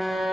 you